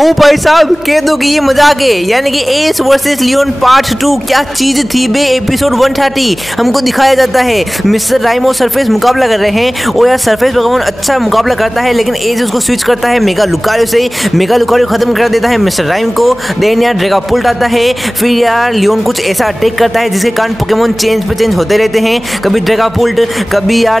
ओ भाई साहब कह दो कि ये मज़ाक है, यानी कि S versus Leon part two क्या चीज़ थी बे? एपिसोड 130 हमको दिखाया जाता है। मिस्टर राइम सरफेस मुकाबला कर रहे हैं, और यार सरफेस पोकेमोन अच्छा मुकाबला करता है, लेकिन एज उसको स्विच करता है मेगा लुकारियो से मेगा लुकारियो खत्म कर देता है मिस्टर राइम को देन यार ड्रेगा पुल्ट आता है, फिर यार लियोन कुछ ऐसा अटैक करता है, जिसके कारण पोकेमोन चेंज पे चेंज होते रहते हैं। कभी ड्रेगा पुल्ट कभी यार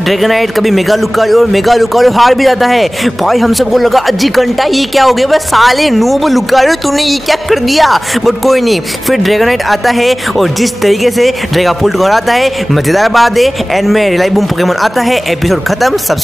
ड्रैगनाइट कभी मेगा लुकारियो और मेगा लुकारियो हार भी जाता है। भाई, हम सबको लगा, अजी घंटा, ये क्या हो गया? बस साले नूब लुकारो, तूने ये क्या कर दिया? बट कोई नहीं, फिर ड्रैगनाइट आता है और जिस तरीके से ड्रेगा पुल्ट हराता है, मज़ेदार बात है। एंड में रिलाई बूम पोकेमोन आता है एपिसोड खत्म सब